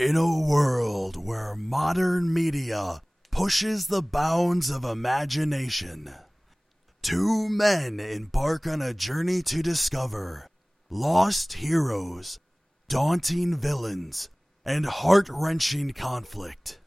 In a world where modern media pushes the bounds of imagination, two men embark on a journey to discover lost heroes, daunting villains, and heart wrenching conflict.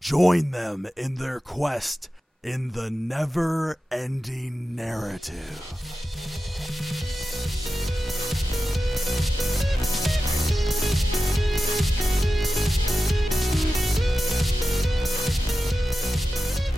Join them in their quest in the never ending narrative.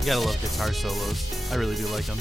You gotta love guitar solos. I really do like them.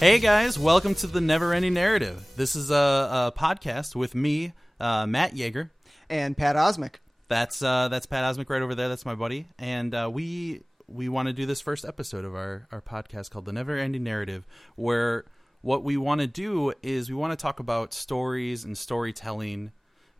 Hey guys, welcome to the Never Ending Narrative. This is a, a podcast with me, uh, Matt Yeager. and Pat Osmick. That's uh, that's Pat Osmick right over there. That's my buddy, and uh, we we want to do this first episode of our our podcast called the Never Ending Narrative, where what we want to do is we want to talk about stories and storytelling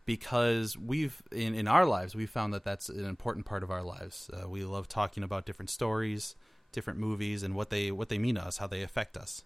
because we've in, in our lives we found that that's an important part of our lives. Uh, we love talking about different stories different movies and what they what they mean to us how they affect us.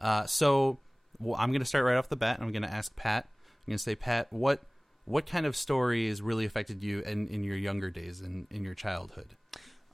Uh, so well, i'm going to start right off the bat and i'm going to ask pat. I'm going to say pat what what kind of stories really affected you in, in your younger days in, in your childhood?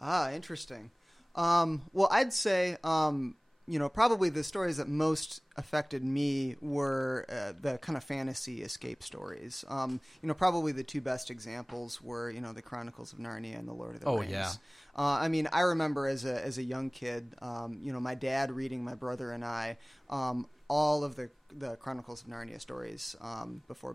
Ah, interesting. Um, well, I'd say, um, you know, probably the stories that most affected me were uh, the kind of fantasy escape stories. Um, you know, probably the two best examples were, you know, the Chronicles of Narnia and the Lord of the Oh, Rings. yeah. Uh, I mean, I remember as a as a young kid, um, you know, my dad reading my brother and I um, all of the the Chronicles of Narnia stories um, before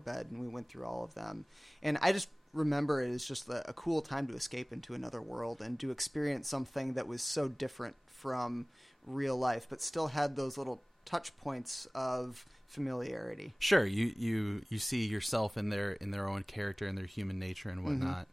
bed, and we went through all of them. And I just remember it as just a, a cool time to escape into another world and to experience something that was so different from real life, but still had those little touch points of familiarity. Sure, you you you see yourself in their in their own character and their human nature and whatnot.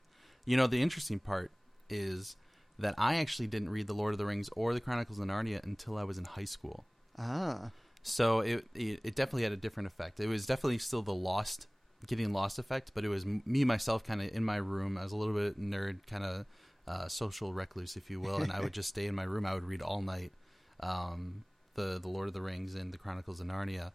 You know, the interesting part is that I actually didn't read the Lord of the Rings or the Chronicles of Narnia until I was in high school. Ah, So it it, it definitely had a different effect. It was definitely still the lost getting lost effect, but it was me myself kind of in my room. I was a little bit nerd, kind of uh, social recluse, if you will, and I would just stay in my room. I would read all night um, the the Lord of the Rings and the Chronicles of Narnia.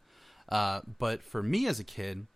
Uh, but for me as a kid,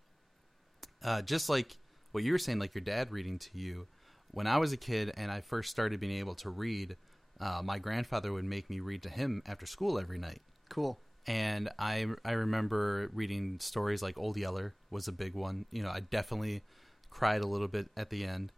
uh, just like what you were saying, like your dad reading to you, when I was a kid and I first started being able to read, uh, my grandfather would make me read to him after school every night cool. and I I remember reading stories like Old Yeller was a big one. You know, I definitely cried a little bit at the end,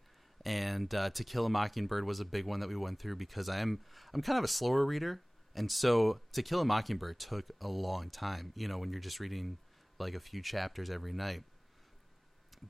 and uh, To Kill a Mockingbird was a big one that we went through because I am I'm kind of a slower reader, and so To Kill a Mockingbird took a long time. You know, when you're just reading like a few chapters every night,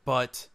but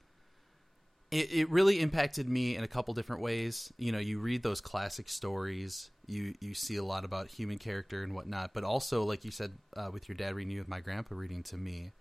it, it really impacted me in a couple different ways. You know, you read those classic stories, you you see a lot about human character and whatnot, but also, like you said, uh, with your dad reading you, with my grandpa reading to me,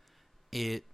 it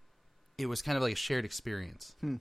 it was kind of like a shared experience, Hmm.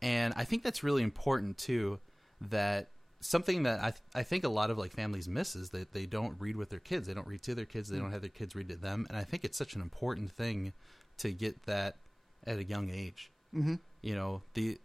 and I think that's really important too. That something that I th- I think a lot of like families miss is that they don't read with their kids. They don't read to their kids. They don't have their kids read to them, and I think it's such an important thing to get that at a young age hmm you know the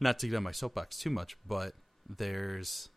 not to get on my soapbox too much but there's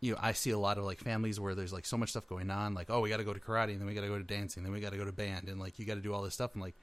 you know i see a lot of like families where there's like so much stuff going on like oh we got to go to karate and then we got to go to dancing and then we got to go to band and like you got to do all this stuff and like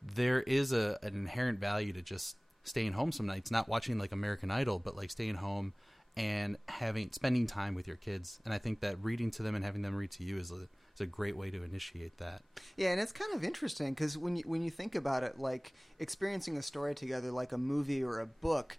there is a an inherent value to just staying home some nights not watching like american idol but like staying home and having spending time with your kids and i think that reading to them and having them read to you is a is a great way to initiate that Yeah, and it's kind of interesting because when you when you think about it, like experiencing a story together, like a movie or a book.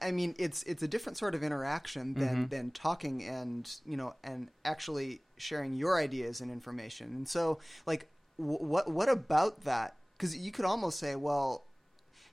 I- mean, it's it's a different sort of interaction than mm-hmm. than talking and you know and actually sharing your ideas and information. And so, like, wh- what what about that? Because you could almost say, well,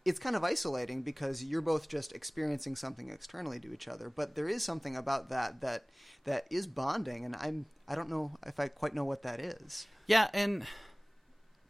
it's kind of isolating because you're both just experiencing something externally to each other. But there is something about that that that is bonding, and I'm I don't know if I quite know what that is. Yeah, and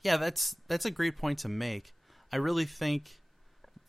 yeah, that's that's a great point to make. I really think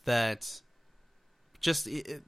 that just it,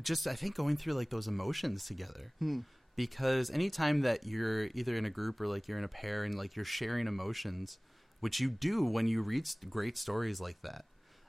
just I think going through like those emotions together. Hmm. Because anytime that you're either in a group or like you're in a pair and like you're sharing emotions, which you do when you read great stories like that,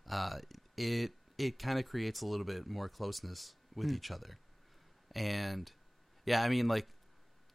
uh, it it kind of creates a little bit more closeness with each other. And yeah, I mean like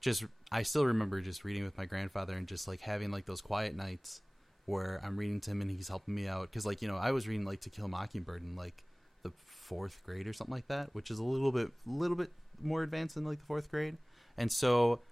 just I still remember just reading with my grandfather and just like having like those quiet nights where I'm reading to him and he's helping me out because like you know I was reading like To Kill a Mockingbird in like the fourth grade or something like that, which is a little bit a little bit more advanced than like the fourth grade, and so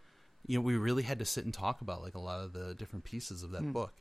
you know we really had to sit and talk about like a lot of the different pieces of that Hmm. book.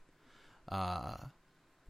Uh,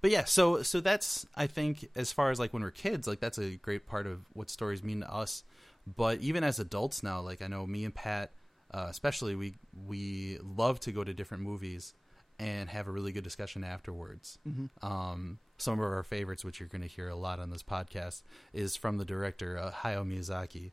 but yeah, so so that's I think as far as like when we're kids, like that's a great part of what stories mean to us. But even as adults now, like I know me and Pat, uh, especially we we love to go to different movies and have a really good discussion afterwards. Um, some of our favorites, which you're going to hear a lot on this podcast, is from the director uh, Hayao Miyazaki,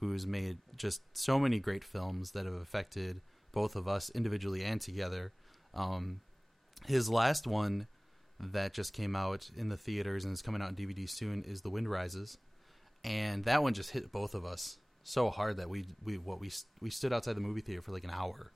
who's made just so many great films that have affected both of us individually and together. Um, his last one that just came out in the theaters and is coming out on DVD soon is The Wind Rises, and that one just hit both of us so hard that we we what we we stood outside the movie theater for like an hour,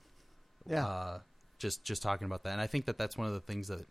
Yeah. uh, just just talking about that. And I think that that's one of the things that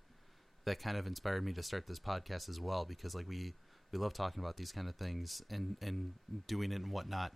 that kind of inspired me to start this podcast as well because like we we love talking about these kind of things and and doing it and whatnot.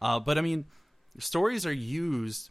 Uh, but I mean, stories are used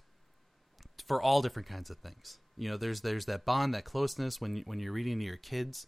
for all different kinds of things. You know, there's there's that bond, that closeness when when you're reading to your kids.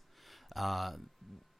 Uh,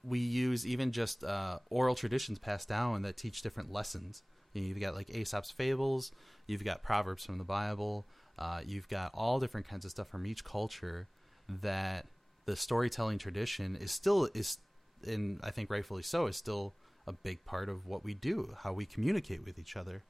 we use even just uh, oral traditions passed down that teach different lessons. You know, you've got like Aesop's fables, you've got proverbs from the Bible, uh, you've got all different kinds of stuff from each culture that the storytelling tradition is still is, and I think rightfully so, is still a big part of what we do, how we communicate with each other.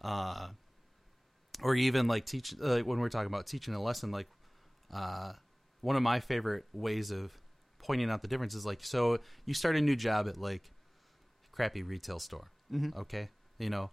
Uh, or even like teach like when we're talking about teaching a lesson like uh, one of my favorite ways of pointing out the difference is like so you start a new job at like crappy retail store Mhm. okay? You know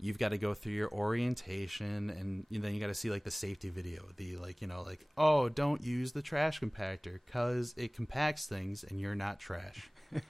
you've got to go through your orientation and then you got to see like the safety video the like you know like oh don't use the trash compactor because it compacts things and you're not trash.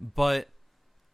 But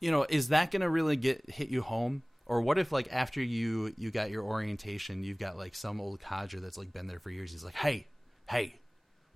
you know is that gonna really get hit you home or what if like after you you got your orientation you've got like some old codger that's like been there for years he's like hey hey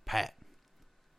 pat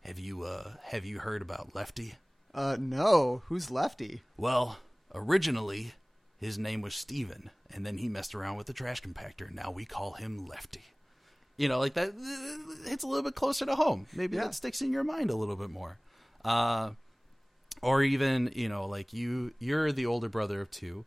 have you uh have you heard about lefty Uh, no. Who's Lefty? well originally his name was steven and then he messed around with the trash compactor and now we call him lefty you know like that it's a little bit closer to home maybe Yeah. that sticks in your mind a little bit more uh or even you know like you you're the older brother of two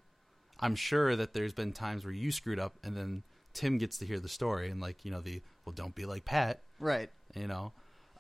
i'm sure that there's been times where you screwed up and then tim gets to hear the story and like you know the well don't be like pat Right. you know?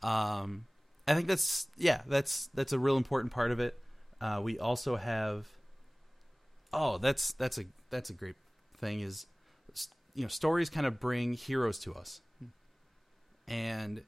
Um i think that's yeah that's that's a real important part of it. Uh we also have oh that's that's a that's a great thing is you know stories kind of bring heroes to us. And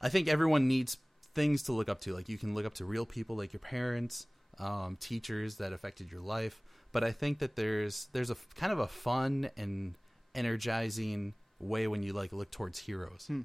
i think everyone needs things to look up to. Like you can look up to real people like your parents um, teachers that affected your life but i think that there's there's a kind of a fun and energizing way when you like look towards heroes. Hmm.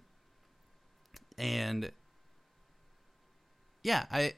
and yeah i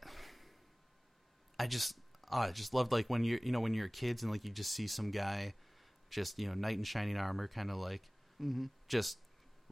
i just oh, i just loved like when you're you know when you're kids and like you just see some guy just you know knight in shining armor kind of like hmm just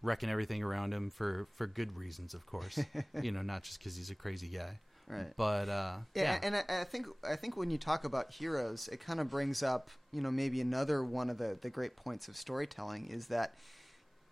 wrecking everything around him for for good reasons of course. You know not just because he's a crazy guy Right. but uh Yeah, yeah, and I, I think I think when you talk about heroes, it kind of brings up, you know, maybe another one of the, the great points of storytelling is that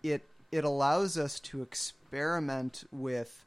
it it allows us to experiment with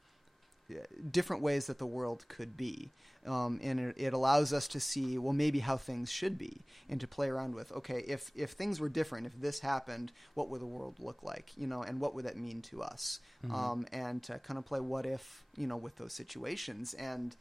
different ways that the world could be, um, and it, it allows us to see, well, maybe how things should be, and to play around with, okay, if if things were different, if this happened, what would the world look like, you know, and what would that mean to us, um, and to kind of play what if, you know, with those situations, and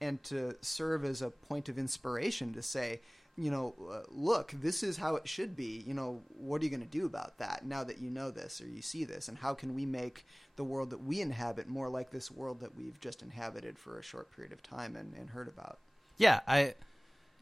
and to serve as a point of inspiration to say, you know, uh, look, this is how it should be. You know, what are you going to do about that now that you know this or you see this? And how can we make the world that we inhabit more like this world that we've just inhabited for a short period of time and, and heard about? yeah i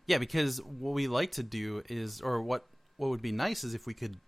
yeah because what we like to do is or what what would be nice is if we could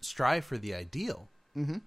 strive for the ideal Mm-hmm.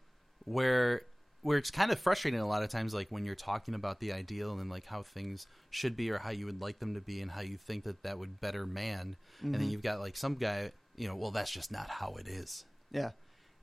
where where it's kind of frustrating a lot of times like when you're talking about the ideal and like how things should be or how you would like them to be and how you think that that would better man and then you've got like some guy you know well that's just not how it is Yeah.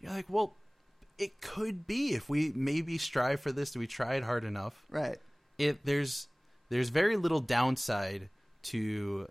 you're like well it could be if we maybe strive for this we tried hard enough Right. it there's there's very little downside to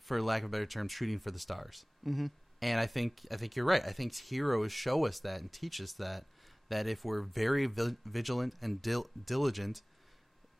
for lack of a better term shooting for the stars Mm-hmm. and I think I think you're right. I think heroes show us that and teach us that that if we're very vi- vigilant and dil- diligent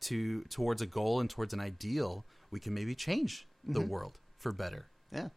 to towards a goal and towards an ideal, we can maybe change the world for better. Yeah.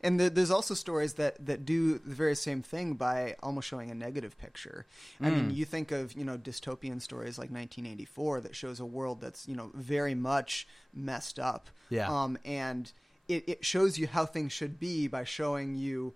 And the, there's also stories that, that do the very same thing by almost showing a negative picture. I Mm. mean, you think of you know dystopian stories like 1984 that shows a world that's you know very much messed up. Yeah. Um, and it, it shows you how things should be by showing you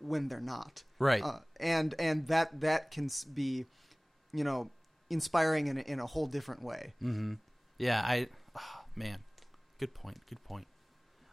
when they're not. Right. Uh, and and that that can be, you know, inspiring in a, in a whole different way. Mm-hmm. Yeah, I oh, man, good point. Good point.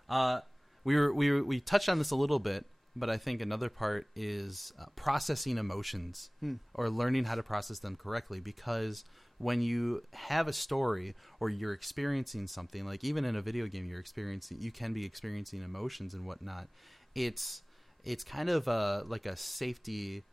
Uh, we were we were, we touched on this a little bit, but I think another part is uh, processing emotions Hmm. or learning how to process them correctly. Because when you have a story or you're experiencing something, like even in a video game, you're experiencing you can be experiencing emotions and whatnot. It's it's kind of a like a safety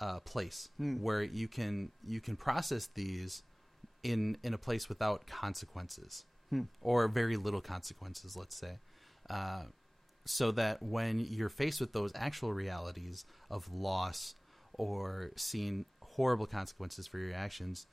uh, place Hmm. where you can you can process these in in a place without consequences Hmm. or very little consequences let's say uh, so that when you're faced with those actual realities of loss or seeing horrible consequences for your actions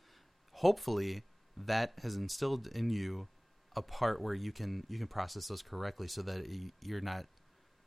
hopefully that has instilled in you a part where you can you can process those correctly so that you're not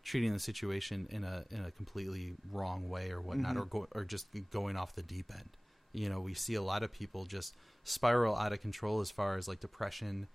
treating the situation in a in a completely wrong way or whatnot Mhm. or go, or just going off the deep end you know we see a lot of people just spiral out of control as far as like depression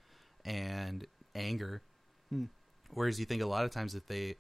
and anger Hmm. Whereas you think a lot of times if they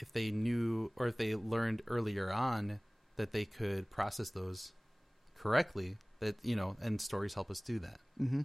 if they knew or if they learned earlier on that they could process those correctly that you know and stories help us do that hmm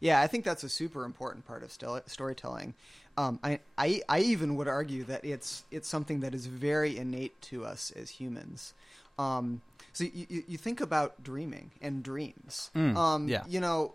Yeah, I think that's a super important part of stel- storytelling. Um, I, I I even would argue that it's it's something that is very innate to us as humans. Um, so you, you think about dreaming and dreams. Mm, um, yeah. You know,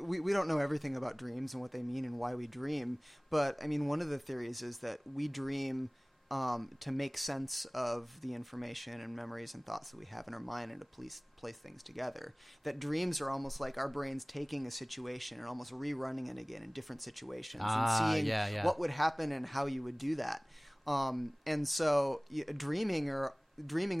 we we don't know everything about dreams and what they mean and why we dream. But I mean, one of the theories is that we dream um, to make sense of the information and memories and thoughts that we have in our mind and to place, place things together. That dreams are almost like our brains taking a situation and almost rerunning it again in different situations Ah, and seeing yeah, yeah. what would happen and how you would do that. Um, and so y- dreaming or dreaming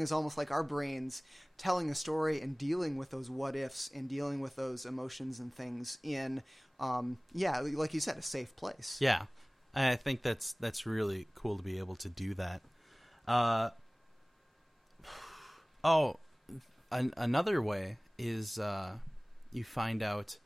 is almost like our brains telling a story and dealing with those what ifs and dealing with those emotions and things in um, yeah like you said a safe place Yeah, I think that's that's really cool to be able to do that. Uh, oh, an, another way is uh, you find out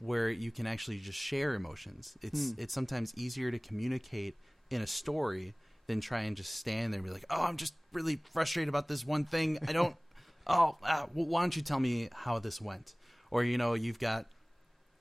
where you can actually just share emotions. It's Hmm. it's sometimes easier to communicate in a story than try and just stand there and be like, "Oh, I'm just really frustrated about this one thing. I don't. oh, uh, well, why don't you tell me how this went?" Or you know, you've got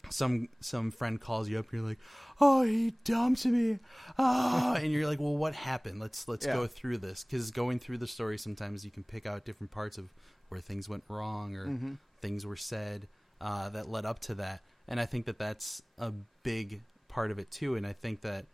some some friend calls you up and you're like oh he dumped me ah and you're like well what happened let's let's Yeah. go through this because going through the story sometimes you can pick out different parts of where things went wrong or Mhm. things were said uh, that led up to that and i think that that's a big part of it too and i think that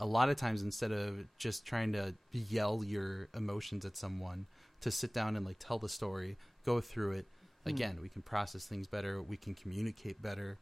a lot of times instead of just trying to yell your emotions at someone to sit down and like tell the story go through it. Again we can process things better. We can communicate better.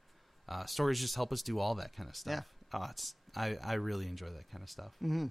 Uh, stories just help us do all that kind of stuff. Oh, it's I, I really enjoy that kind of stuff. Hmm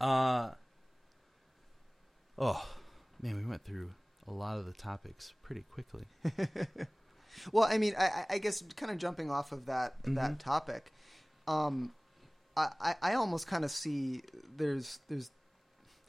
uh oh man we went through a lot of the topics pretty quickly. Well, I mean, I, I- guess kind of jumping off of that Mhm. that topic, um, I, I, almost kind of see there's there's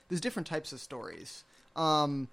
there's different types of stories. Um,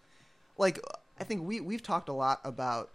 like I think we we've talked a lot about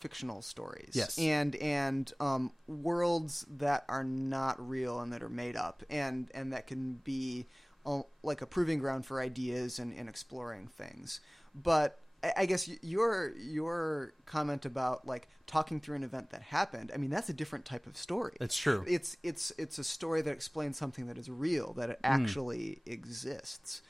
fictional stories, Yes. and and um, worlds that are not real and that are made up, and and that can be uh, like a proving ground for ideas and, and exploring things. But I guess your your comment about like talking through an event that happened, I mean that's a different type of story. that's true It's it's it's a story that explains something that is real, that it actually exists,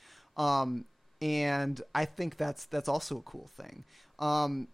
um, and I think that's that's also a cool thing, um,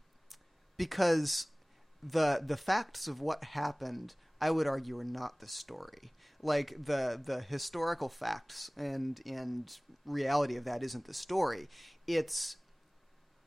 because the the facts of what happened, I would argue, are not the story. Like the the historical facts and and reality of that isn't the story. It's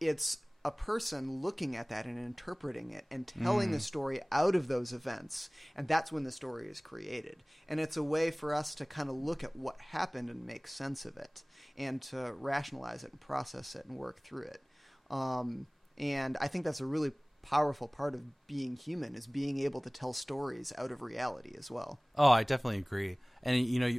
it's a person looking at that and interpreting it and telling Mm. a story out of those events and that's when the story is created and it's a way for us to kind of look at what happened and make sense of it and to rationalize it and process it and work through it um, and I think that's a really powerful part of being human is being able to tell stories out of reality as well. Oh, I definitely agree. And you know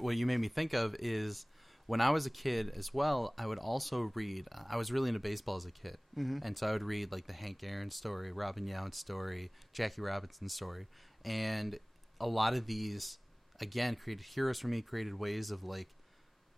what you made me think of is when I was a kid as well. I would also read. I was really into baseball as a kid, Mm-hmm. and so I would read like the Hank Aaron story, Robin Yount story, Jackie Robinson story, and a lot of these again created heroes for me. Created ways of like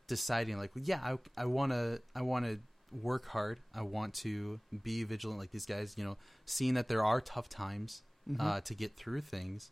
deciding like yeah I I want to I want to work hard. I want to be vigilant like these guys, you know, seeing that there are tough times uh, to get through things,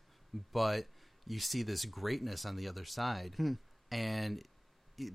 but you see this greatness on the other side Hmm. and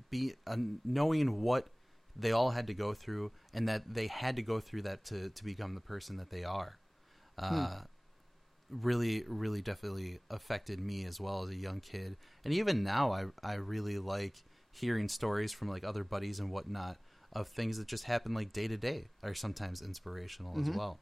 be uh, knowing what they all had to go through and that they had to go through that to, to become the person that they are. Uh, really, really definitely affected me as well as a young kid. And even now, I, I really like hearing stories from like other buddies and whatnot of things that just happen like day to day are sometimes inspirational as well.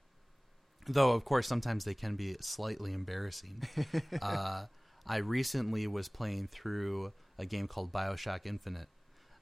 Though, of course, sometimes they can be slightly embarrassing. uh, I recently was playing through a game called Bioshock Infinite,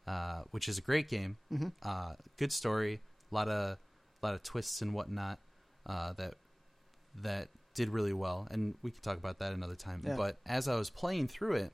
uh, which is a great game. Uh, good story, a lot of lot of twists and whatnot uh, that that did really well, and we can talk about that another time. Yeah. But as I was playing through it,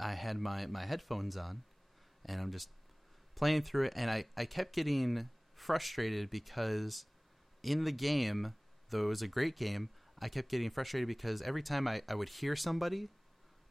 I had my my headphones on, and I'm just playing through it, and I I kept getting frustrated because in the game, though it was a great game, I kept getting frustrated because every time I, I would hear somebody,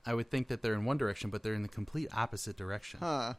I would think that they're in one direction, but they're in the complete opposite direction. Huh.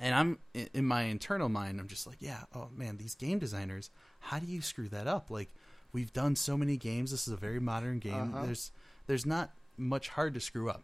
And I'm in- my internal mind, I'm just like, yeah, oh man, these game designers, how do you screw that up? Like, we've done so many games. This is a very modern game. Uh-huh. There's there's not much hard to screw up.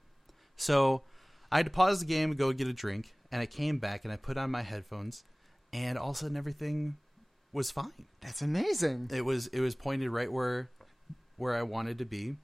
So I had to pause the game, and go get a drink, and I came back and I put on my headphones, and all of a sudden everything was fine That's amazing. it was it was pointed right where where I wanted to be,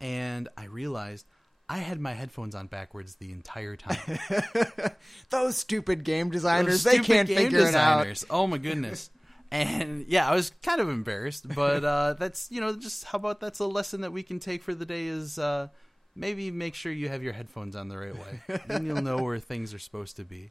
and I realized I had my headphones on backwards the entire time. Those stupid game designers, Those they can't game figure designers. Oh my goodness. And yeah, I was kind of embarrassed, but uh, that's you know just how about that's a lesson that we can take for the day is uh, maybe make sure you have your headphones on the right way, then you'll know where things are supposed to be.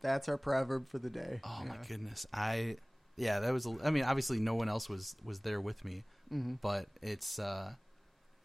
That's our proverb for the day. Oh my goodness, I yeah, that was. I mean, obviously, no one else was was there with me, Mhm. but it's uh,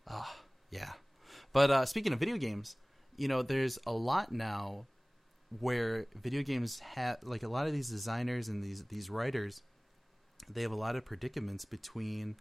ah, yeah. But uh, speaking of video games, you know, there's a lot now where video games have like a lot of these designers and these these writers, they have a lot of predicaments between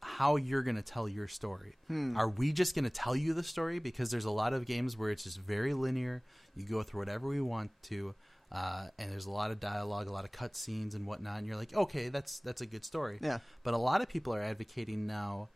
how you're going to tell your story. Hmm. Are we just going to tell you the story? Because there's a lot of games where it's just very linear. You go through whatever we want to, uh, and there's a lot of dialogue, a lot of cutscenes and whatnot. And you're like, okay, that's that's a good story. Yeah. But a lot of people are advocating now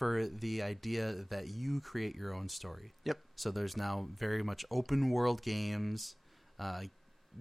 for the idea that you create your own story. Yep. So there's now very much open world games, uh,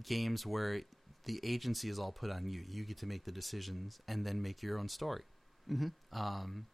games where the agency is all put on you. You get to make the decisions and then make your own story. hmm Um,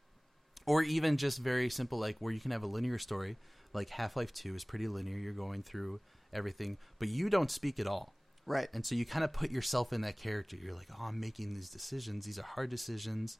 or even just very simple, like where you can have a linear story. Like Half Life 2 is pretty linear. You're going through everything, but you don't speak at all. Right. And so you kind of put yourself in that character. You're like, oh, I'm making these decisions. These are hard decisions.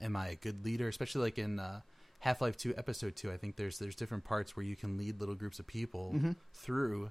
Am I a good leader? Especially like in uh, Half Life Two, Episode Two. I think there's there's different parts where you can lead little groups of people Mhm. through.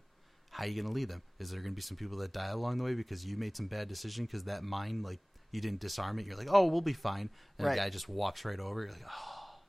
How are you going to lead them? Is there going to be some people that die along the way because you made some bad decision because that mine like you didn't disarm it? You're like, oh, we'll be fine. And Right. the guy just walks right over. You're like, oh,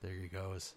there he goes.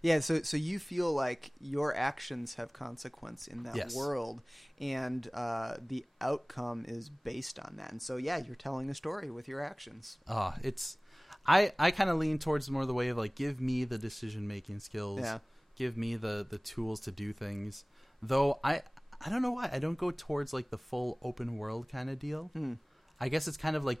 Yeah, so so you feel like your actions have consequence in that Yes. world, and uh, the outcome is based on that. And so, yeah, you're telling a story with your actions. Ah, it's I I kind of lean towards more the way of like give me the decision making skills. Yeah. Give me the the tools to do things. Though I I don't know why I don't go towards like the full open world kind of deal. Hmm. I guess it's kind of like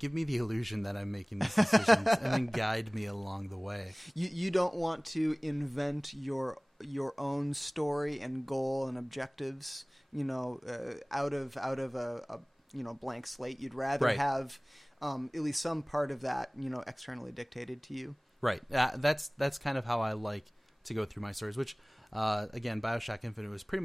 give me the illusion that I'm making these decisions and then guide me along the way. You you don't want to invent your your own story and goal and objectives. You know, uh, out of out of a, a you know blank slate. You'd rather Right. have um, at least some part of that you know externally dictated to you. Right. Uh, that's that's kind of how I like to go through my stories. Which, uh, again, Bioshock Infinite was pretty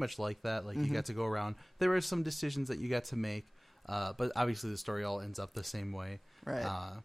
much like that. Like you Mhm. got to go around. There were some decisions that you got to make, uh, but obviously the story all ends up the same way. Right. Uh,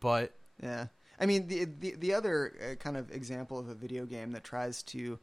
but Yeah, I mean the the the other uh, kind of example of a video game that tries to,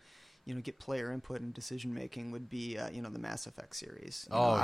you know, get player input and decision making would be uh, you know the Mass Effect series. You know, Oh, yeah.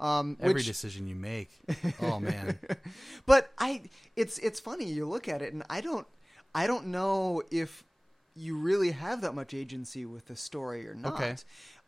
Um, Every which, decision you make. Oh man. but I, it's it's funny. You look at it, and I don't, I don't know if you really have that much agency with the story or not. Okay.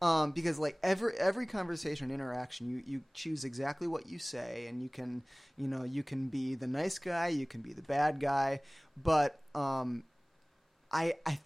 Um, because like every every conversation interaction, you you choose exactly what you say, and you can you know you can be the nice guy, you can be the bad guy, but um, I I.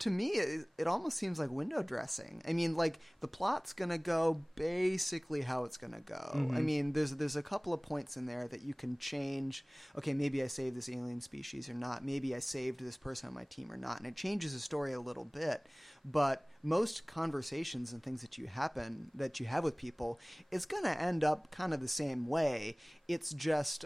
To me, it, it almost seems like window dressing. I mean, like the plot's gonna go basically how it's gonna go. Mm-hmm. I mean, there's there's a couple of points in there that you can change. Okay, maybe I saved this alien species or not. Maybe I saved this person on my team or not, and it changes the story a little bit. But most conversations and things that you happen that you have with people, it's gonna end up kind of the same way. It's just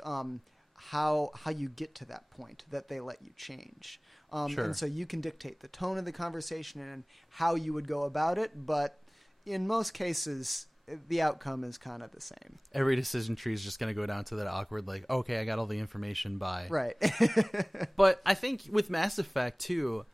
um, how how you get to that point that they let you change. Um, Sure. And so you can dictate the tone of the conversation and how you would go about it, but in most cases, the outcome is kind of the same. Every decision tree is just going to go down to that awkward, like, okay, I got all the information by. Right. But I think with Mass Effect too,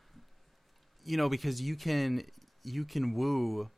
you know, because you can you can woo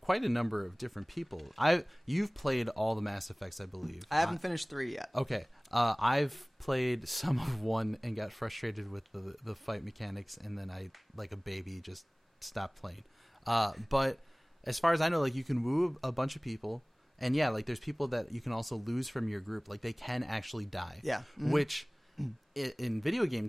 quite a number of different people. I you've played all the Mass Effects, I believe. I haven't finished three yet. Okay. Uh, I've played some of one and got frustrated with the the fight mechanics, and then I, like a baby, just stopped playing. Uh, but as far as I know, like you can woo a bunch of people, and yeah, like there's people that you can also lose from your group. Like they can actually die. Yeah. Mhm. Which, i in video game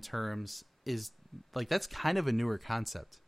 terms, is like that's kind of a newer concept.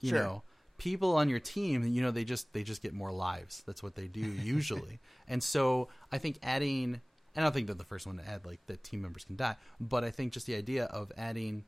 You Sure. know, people on your team, you know, they just they just get more lives. That's what they do usually. and so I think adding I don't think that the first one to add like that team members can die, but I think just the idea of adding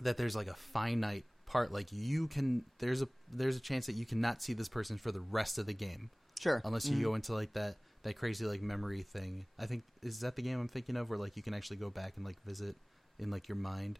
that there's like a finite part like you can there's a there's a chance that you cannot see this person for the rest of the game Sure. unless you Mhm. go into like that that crazy like memory thing. I think is that the game I'm thinking of where like you can actually go back and like visit in like your mind.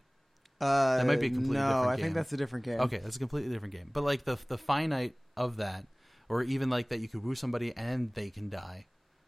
Uh, that might be a completely no, different game. I think that's a different game. Okay, that's a completely different game. But like the the finite of that, or even like that you could woo somebody and they can die,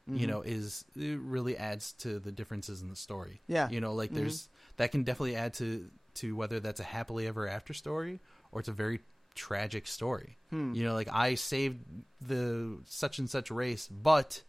you Mhm. know, is it really adds to the differences in the story. Yeah. you know, like Mhm. there's that can definitely add to to whether that's a happily ever after story or it's a very tragic story. Hmm. You know, like I saved the such and such race, but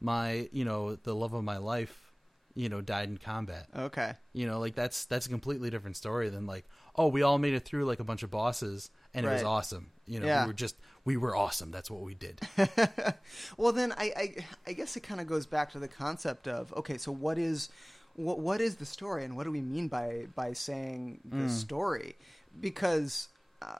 my you know the love of my life, you know, died in combat. Okay. You know, like that's that's a completely different story than like, oh, we all made it through like a bunch of bosses and it was awesome. You know, Yeah. we were just we were awesome. That's what we did. well, then I, I, I guess it kind of goes back to the concept of okay, so what is what what is the story, and what do we mean by by saying the Mm. story? Because uh,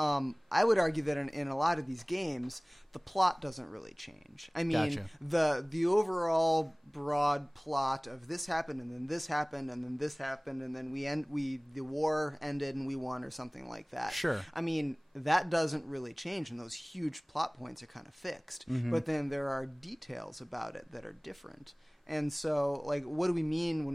um, I would argue that in, in a lot of these games, the plot doesn't really change. I mean, Gotcha. the the overall broad plot of this happened, and then this happened, and then this happened, and then we end we the war ended and we won, or something like that. Sure. I mean, that doesn't really change, and those huge plot points are kind of fixed. Mhm. But then there are details about it that are different. And so, like, what do we mean when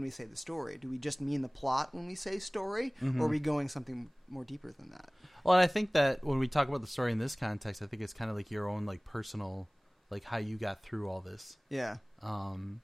we say the story? Do we just mean the plot when we say story, Mhm. or are we going something more deeper than that? Well, and I think that when we talk about the story in this context, I think it's kind of like your own like personal, like how you got through all this. Yeah. Um,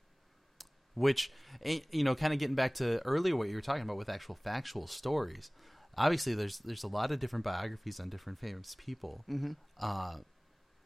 which eh, you know, kind of getting back to earlier what you were talking about with actual factual stories. Obviously, there's there's a lot of different biographies on different famous people. Mm-hmm. Uh,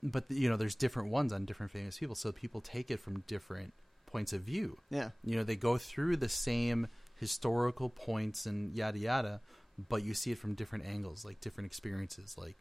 but you know, there's different ones on different famous people, so people take it from different points of view. Yeah. You know, they go through the same historical points and yada yada, but you see it from different angles, like different experiences. Like,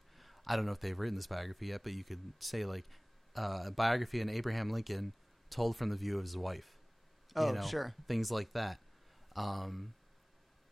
I don't know if they've written this biography yet, but you could say like uh, a biography on Abraham Lincoln told from the view of his wife. Oh, you know, sure. things like that. Um,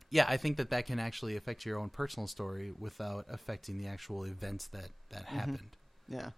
yeah, I think that that can actually affect your own personal story without affecting the actual events that that Mhm. happened. Yeah.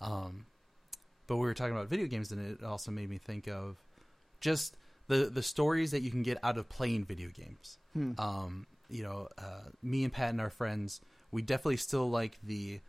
Um, but we were talking about video games, and it also made me think of just the the stories that you can get out of playing video games. Hmm. Um, you know, uh, me and Pat and our friends, we definitely still like the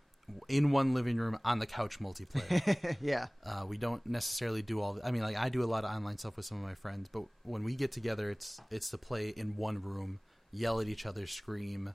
in one living room on the couch multiplayer. yeah. uh, we don't necessarily do all. The, I mean, like I do a lot of online stuff with some of my friends, but when we get together, it's it's to play in one room, yell at each other, scream,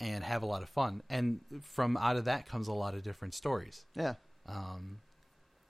and have a lot of fun. And from out of that comes a lot of different stories Yeah. um,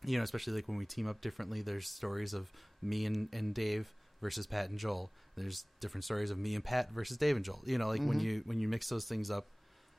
you know, especially like when we team up differently. There's stories of me and, and Dave versus Pat and Joel. There's different stories of me and Pat versus Dave and Joel. You know, like when Mhm. you when you mix those things up,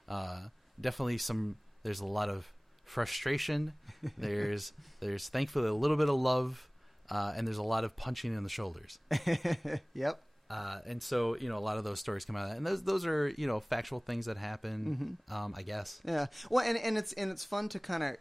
uh, definitely some. There's a lot of frustration. there's there's thankfully a little bit of love, uh, and there's a lot of punching in the shoulders. yep. Uh, and so you know a lot of those stories come out, of that. and those those are you know factual things that happen. Um, I guess. Yeah. Well, and, and it's and it's fun to kind of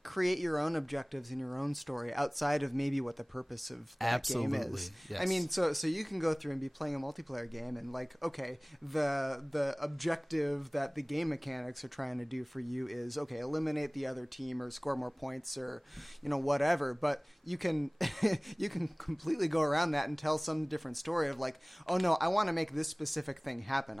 create your own objectives in your own story outside of maybe what the purpose of that game is. yes. I mean, so so you can go through and be playing a multiplayer game and like, okay, the the objective that the game mechanics are trying to do for you is okay, eliminate the other team or score more points or you know whatever. But you can you can completely go around that and tell some different story of like, oh no, I want to make this specific thing happen.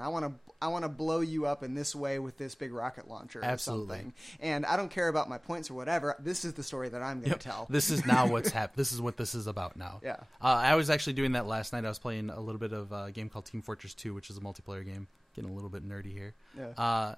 I want to I want to blow you up in this way with this big rocket launcher or something. And I don't care about my points or whatever. This is the story that I'm going to Yep. tell. This is now what's happened. This is what this is about now. Yeah. Uh, I was actually doing that last night. I was playing a little bit of a game called Team Fortress 2, which is a multiplayer game. Getting a little bit nerdy here. Yeah. Uh,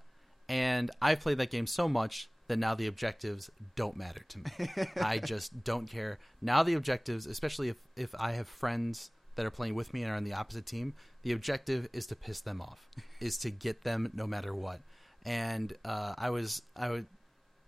and I've played that game so much that now the objectives don't matter to me. I just don't care. Now the objectives, especially if, if I have friends that are playing with me and are on the opposite team, the objective is to piss them off, is to get them no matter what. And uh, I was I would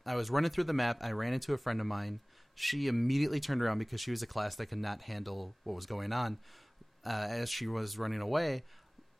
I was running through the map. I ran into a friend of mine. She immediately turned around because she was a class that could not handle what was going on. Uh, as she was running away,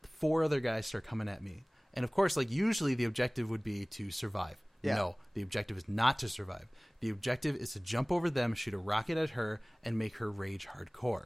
four other guys start coming at me. And of course, like usually the objective would be to survive. Yeah. No, the objective is not to survive. The objective is to jump over them, shoot a rocket at her, and make her rage hardcore.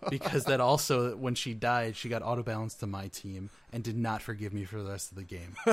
because that also, when she died, she got auto balanced to my team and did not forgive me for the rest of the game.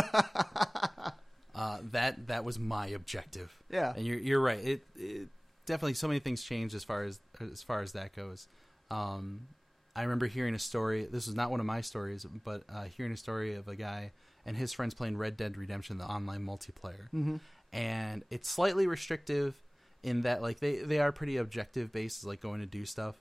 uh, that that was my objective. Yeah. and you're you're right. It, it definitely so many things changed as far as as far as that goes. Um, I remember hearing a story. This was not one of my stories, but uh, hearing a story of a guy and his friends playing Red Dead Redemption, the online multiplayer, Mm-hmm. And it's slightly restrictive in that like they they are pretty objective based, like going to do stuff.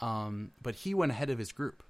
Um, but he went ahead of his group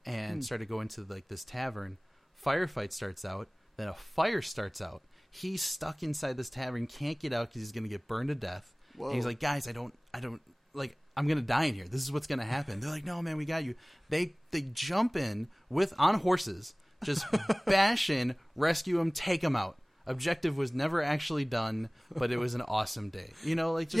and Hmm. started going to like this tavern. Firefight starts out, then a fire starts out. He's stuck inside this tavern, can't get out because he's going to get burned to death. And he's like, guys, I don't, I don't like. I'm gonna die in here. This is what's gonna happen. They're like, no, man, we got you. They they jump in with on horses, just bash in, rescue him, take him out. Objective was never actually done, but it was an awesome day. You know, like just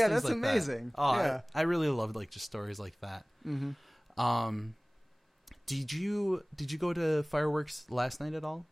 Yeah, that's like that. amazing. Oh, I- Yeah. I, really loved like just stories like that. Mm-hmm. Um, did you did you go to fireworks last night at all?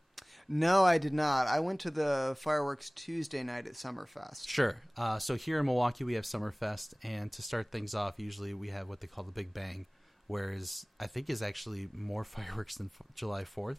No, I did not. I went to the fireworks Tuesday night at Summerfest. Sure. Uh, so here in Milwaukee, we have Summerfest, and to start things off, usually we have what they call the Big Bang, whereas I think is actually more fireworks than f- July Fourth.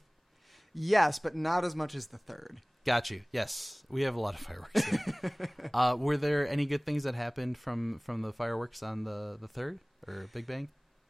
Yes, but not as much as the third. Got you. Yes, we have a lot of fireworks. Here. uh, were there any good things that happened from from the fireworks on the the third or Big Bang,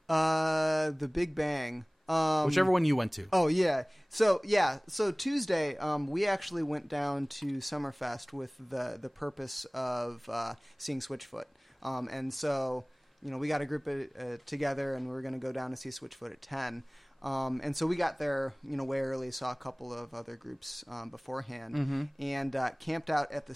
Uh, the Big Bang. Um, whichever one you went to? Oh yeah. So yeah. So Tuesday, um, we actually went down to Summerfest with the the purpose of uh, seeing Switchfoot. Um, and so you know we got a group of, uh, together, and we were going to go down to see Switchfoot at ten. Um, and so we got there, you know, way early. Saw a couple of other groups um, beforehand, Mm-hmm. and uh, camped out at the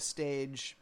stage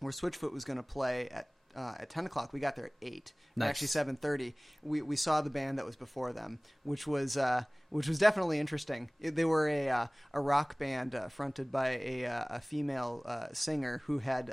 where Switchfoot was going to play at uh, at ten o'clock. We got there at eight. Nice. Actually, seven thirty. We we saw the band that was before them, which was uh, which was definitely interesting. It- they were a uh, a rock band uh, fronted by a uh, a female uh, singer who had.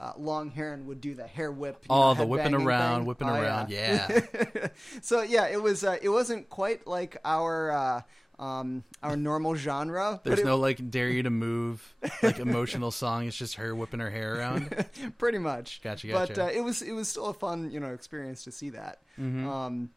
Uh, long hair and would do the hair whip. Oh, know, the whipping around, thing. whipping Oh, around, yeah. so yeah, it was. Uh, it wasn't quite like our uh, um, our normal genre. There's it- no like dare you to move like emotional song. It's just her whipping her hair around. pretty much. Gotcha, But gotcha. uh, it was it was still a fun you know experience to see that. Mhm. Um,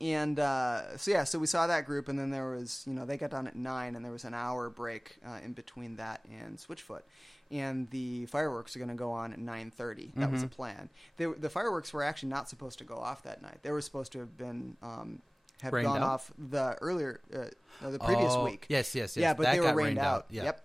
and uh, so yeah, so we saw that group, and then there was you know they got done at nine, and there was an hour break uh, in between that and Switchfoot. And the fireworks are going to go on at nine thirty. That was the Mhm. plan. They, the fireworks were actually not supposed to go off that night. They were supposed to have been um, have Rained gone out? off the earlier uh, the previous Oh, week. Yes, yes, yes. Yeah, but that they were got rained, out. Yeah. Yep.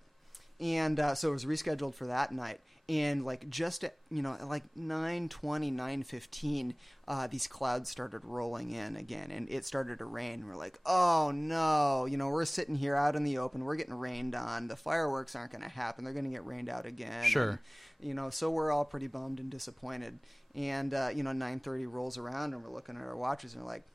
And uh, so it was rescheduled for that night. And like just at, you know like 9:20, 9:15, uh, these clouds started rolling in again, and it started to rain. and We're like, oh no, you know, we're sitting here out in the open, we're getting rained on. The fireworks aren't going to happen. They're going to get rained out again. Sure. And, you know, so we're all pretty bummed and disappointed. And uh, you know, 9:30 rolls around, and we're looking at our watches, and we're like,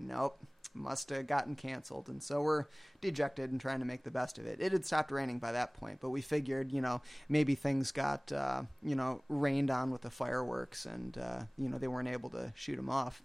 nope, must have gotten canceled. And so we're dejected and trying to make the best of it. It had stopped raining by that point, but we figured, you know, maybe things got, uh, you know, rained on with the fireworks and, uh, you know, they weren't able to shoot them off.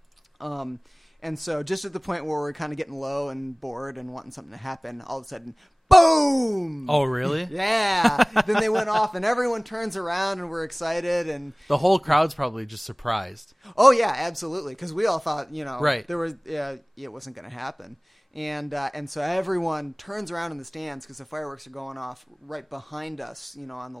Um, and so just at the point where we're kind of getting low and bored and wanting something to happen, all of a sudden, boom! Oh, really? Yeah. then they went off, and everyone turns around, and we're excited. And The whole crowd's probably just surprised. oh yeah, absolutely, because we all thought, you know, Right. there was, yeah, it wasn't going to happen. And uh, and so everyone turns around in the stands because the fireworks are going off right behind us, you know, on the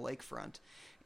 lakefront.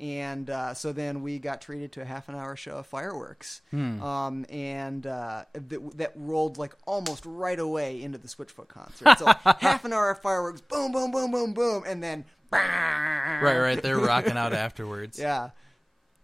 And uh, so then we got treated to a half an hour show of fireworks, um, and uh, that, that rolled like almost right away into the Switchfoot concert. So half an hour of fireworks, boom, boom, boom, boom, boom, and then Right, right. They're rocking out afterwards. yeah,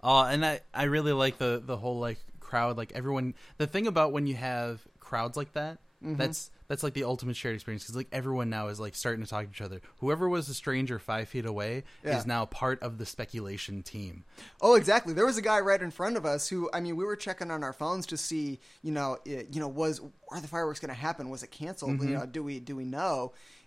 Oh, and I, I really like the the whole like crowd, like everyone. The thing about when you have crowds like that, Mm-hmm. that's that's like the ultimate shared experience because like everyone now is like starting to talk to each other. Whoever was a stranger five feet away Yeah. is now part of the speculation team. Oh, exactly. There was a guy right in front of us who, I mean, we were checking on our phones to see, you know, it, you know, was are the fireworks going to happen? Was it canceled? You know, do we do we know?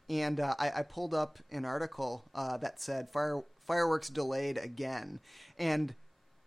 And uh, I, I pulled up an article uh, that said fire fireworks delayed again, and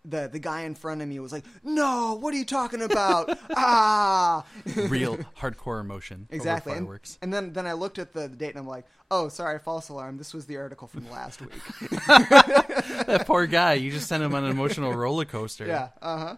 the the guy in front of me was like, "No, what are you talking about? ah!" Real hardcore emotion. Exactly. And, fireworks. and then then I looked at the date and I'm like, "Oh, sorry, false alarm. This was the article from last week." that poor guy. You just sent him on an emotional roller coaster. Yeah, uh huh.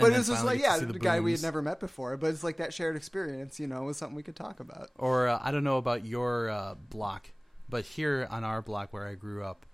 But this was like, yeah, the, the guy we had never met before. But it's like that shared experience, you know, was something we could talk about. Or uh, I don't know about your uh, block, but here on our block where I grew up,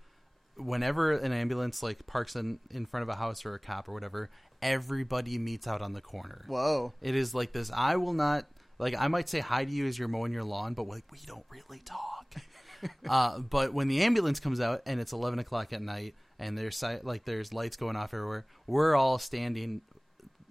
whenever an ambulance like parks in in front of a house or a cop or whatever, everybody meets out on the corner. Whoa. It is like this. I will not like. I might say hi to you as you're mowing your lawn, but like we don't really talk. uh, but when the ambulance comes out and it's eleven o'clock at night and there's like there's lights going off everywhere, we're all standing,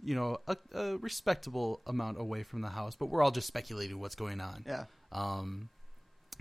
you know, a, a respectable amount away from the house, but we're all just speculating what's going on. Yeah. Um,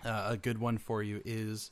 uh, a good one for you is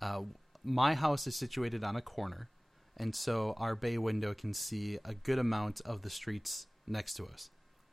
uh, my house is situated on a corner, and so our bay window can see a good amount of the streets next to us.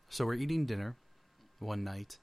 So we're eating dinner one night,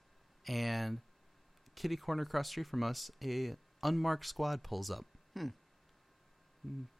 and kitty corner across the street from us, a unmarked squad pulls up. Hmm.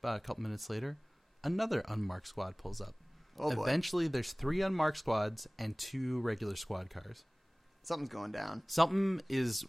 About a couple minutes later, another unmarked squad pulls up. Oh boy. Eventually, there's three unmarked squads and two regular squad cars Something's going down. something is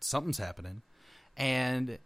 something's happening and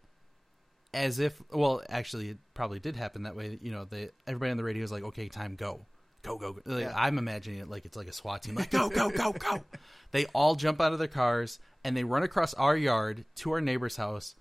as if well actually it probably did happen that way you know they everybody on the radio is like okay time go go go go. Like, Yeah. i'm imagining it like it's like a swat team like go go go go they all jump out of their cars and they run across our yard to our neighbor's house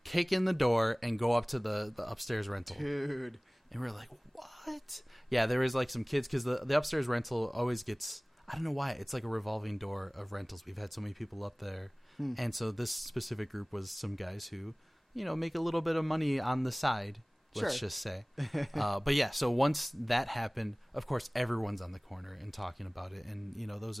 kick in the door and go up to the the upstairs rental Dude. and we are like, what? Yeah, there was like some kids because the, the upstairs rental always gets, I don't know why, it's like a revolving door of rentals. We've had so many people up there. Hmm. And so this specific group was some guys who, you know, make a little bit of money on the side, let's Sure. just say. uh, but yeah, so once that happened, of course, everyone's on the corner and talking about it. And, you know, those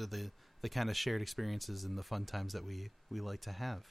are the, the kind of shared experiences and the fun times that we, we like to have.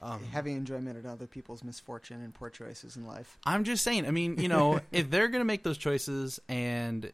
Um, Having enjoyment at other people's misfortune and poor choices in life. I'm just saying. I mean, you know, if they're going to make those choices, and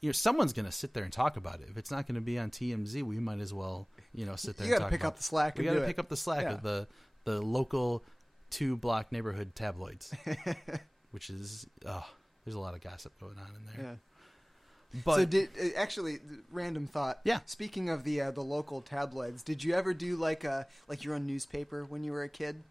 you know, someone's going to sit there and talk about it. If it's not going to be on TMZ, we might as well, you know, sit there. You and got to pick up the slack We got to pick up the slack of the the local two block neighborhood tabloids, which is oh, there's a lot of gossip going on in there. Yeah. But so did uh, actually random thought. Yeah. Speaking of the uh, the local tabloids, did you ever do like a like your own newspaper when you were a kid?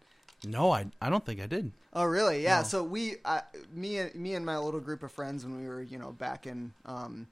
no, I I don't think I did. Oh, really? Yeah. No. So we, uh, me and me and my little group of friends, when we were, you know, back in um,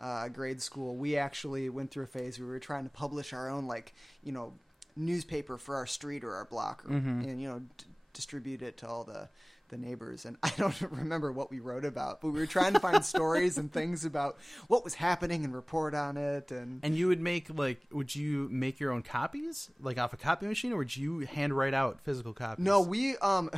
uh, grade school, we actually went through a phase where we were trying to publish our own, like, you know, newspaper for our street or our block, or, and you know, d- distribute it to all the the neighbors. And I don't remember what we wrote about, but we were trying to find stories and things about what was happening and report on it. And And you would make like, would you make your own copies, like off a copy machine, or would you hand write out physical copies? No, we um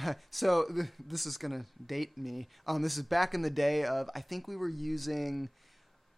so th- this is going to date me. Um this is back in the day of I think we were using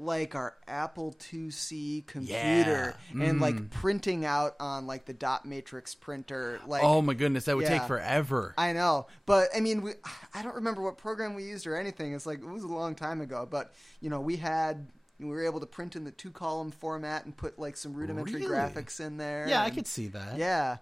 like our Apple IIc computer Yeah. and like Mm. printing out on like the dot matrix printer like oh my goodness, that would Yeah. take forever. I know, but I mean, we, I don't remember what program we used or anything. It's like it was a long time ago, but you know, we had we were able to print in the two column format and put like some rudimentary Really? graphics in there. Yeah, I could see that. Yeah,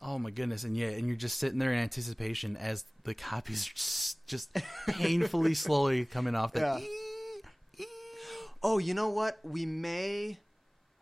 Oh my goodness, and yeah, and you're just sitting there in anticipation as the copies are just, just painfully slowly coming off the. Yeah. Oh, you know what? We may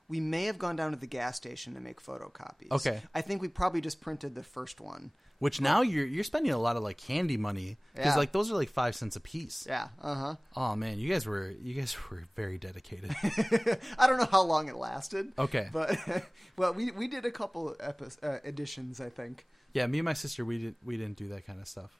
we may have gone down to the gas station to make photocopies. Okay. I think we probably just printed the first one. Which now you're you're spending a lot of like candy money because Yeah. like those are like five cents a piece. Yeah. Uh huh. Oh man, you guys were you guys were very dedicated. I don't know how long it lasted. Okay. But well, we we did a couple epi- uh, editions, I think. yeah, me and my sister we did we didn't do that kind of stuff.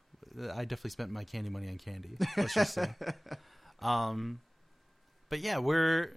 I definitely spent my candy money on candy. Let's just say. um, but yeah, we're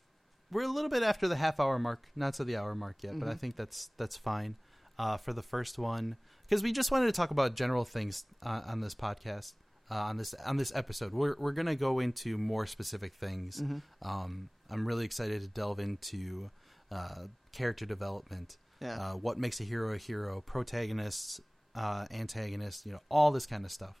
we're a little bit after the half hour mark, not to the hour mark yet, but I Mhm. think that's that's fine uh, for the first one because we just wanted to talk about general things uh, on this podcast. Uh, on this on this episode, we're we're gonna go into more specific things. Mhm. Um, I'm really excited to delve into uh, character development, Yeah. uh, what makes a hero a hero, protagonists, uh, antagonists, you know, all this kind of stuff.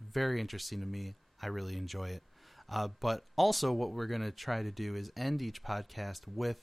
Very interesting to me. I really enjoy it. Uh, but also, what we're going to try to do is end each podcast with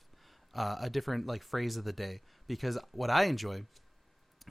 uh, a different like phrase of the day because what I enjoy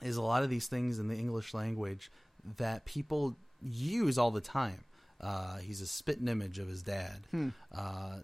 is a lot of these things in the English language that people use all the time. Uh, he's a spitting image of his dad. Hmm. Uh,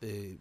the,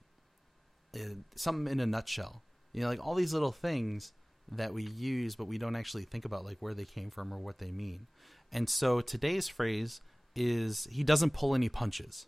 uh, something in a nutshell. You know, like all these little things that we use, but we don't actually think about like where they came from or what they mean. And so today's phrase is he doesn't pull any punches.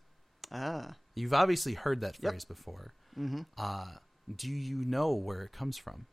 Ah. You've obviously heard that Yep. phrase before. Mm-hmm. Uh, do you know where it comes from?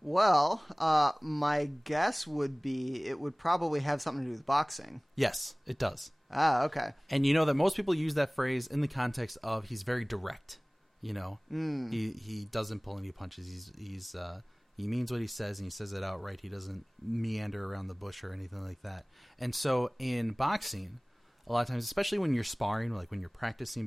Well, uh, my guess would be it would probably have something to do with boxing. Yes, it does. Ah, okay. And you know that most people use that phrase in the context of he's very direct. You know, Mm. he he doesn't pull any punches. He's he's uh, he means what he says and he says it outright. He doesn't meander around the bush or anything like that. And so in boxing, a lot of times, especially when you're sparring, like when you're practicing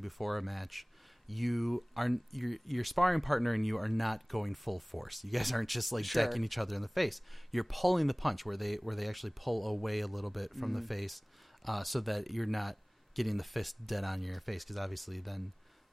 before a match, you are your your sparring partner and you are not going full force. You guys aren't just like Sure. decking each other in the face. You're pulling the punch where they where they actually pull away a little bit from the face, uh, so that you're not getting the fist dead on your face. Because obviously, then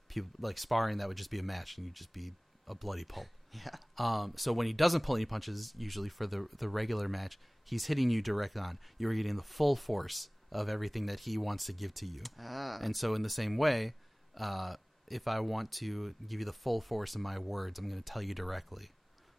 people like sparring that would just be a match and you'd just be a bloody pulp. Yeah. Um, so when he doesn't pull any punches, usually for the the regular match, he's hitting you direct on. You're getting the full force of everything that he wants to give to you. Ah. And so in the same way, uh, if I want to give you the full force of my words, I'm going to tell you directly.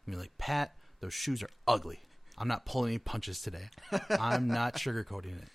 I'm like, Pat, those shoes are ugly. I'm not pulling any punches today. I'm not sugarcoating it.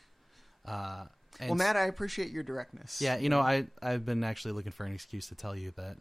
Uh, and well, Matt, I appreciate your directness. yeah, you know, I I've been actually looking for an excuse to tell you that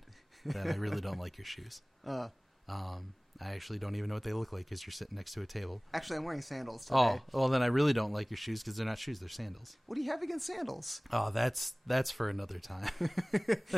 that I really don't like your shoes. Uh, Um, I actually don't even know what they look like because you're sitting next to a table. actually, I'm wearing sandals today. Oh, well, then I really don't like your shoes because they're not shoes; they're sandals. What do you have against sandals? Oh, that's that's for another time.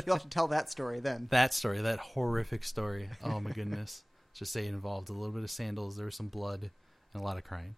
You'll have to tell that story then. that story, that horrific story. Oh my goodness! Just say it involved a little bit of sandals. There was some blood and a lot of crying.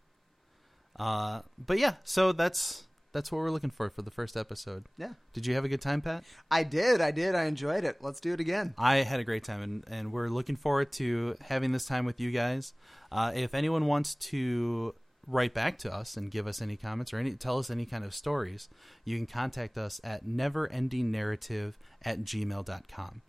Uh, but yeah, so that's that's what we're looking for for the first episode. Yeah. Did you have a good time, Pat? I did. I did. I enjoyed it. Let's do it again. I had a great time, and, and we're looking forward to having this time with you guys. Uh, if anyone wants to write back to us and give us any comments or any tell us any kind of stories, you can contact us at neverendingnarrative at gmail.com.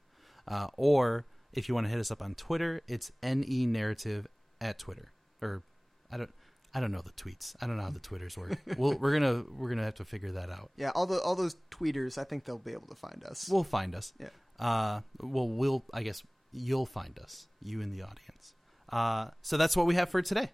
Uh, or if you want to hit us up on Twitter, it's ne narrative at Twitter. Or I don't I don't know the tweets. I don't know how the Twitters work. we'll, we're gonna we're gonna have to figure that out. Yeah, all the all those tweeters, I think they'll be able to find us. We'll find us. Yeah. Uh, well, we'll. I guess you'll find us, you in the audience. Uh, so that's what we have for today.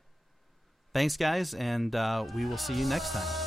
Thanks, guys, and uh, we will see you next time.